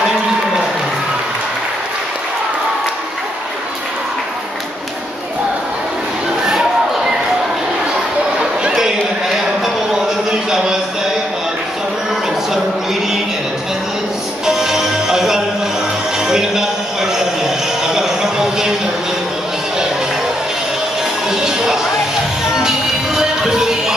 Okay, I have a couple other things I want to say about summer and summer reading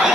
Be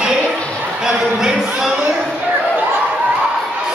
safe. Have a great summer.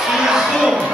See you soon.